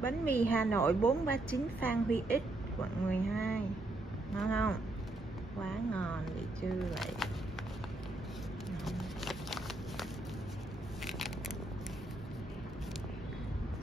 bánh mì Hà Nội 439 Phan Huy Ích quận 12 ngon không? Quá ngon vậy chưa vậy.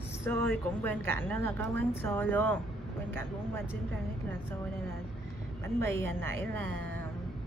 Xôi cũng bên cạnh đó là có quán xôi luôn. Bên cạnh 439 Phan Huy Ích là xôi đây là bánh mì hồi nãy là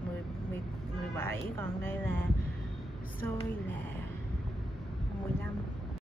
10, 10, 17 còn đây là